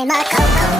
I'm a cocoa.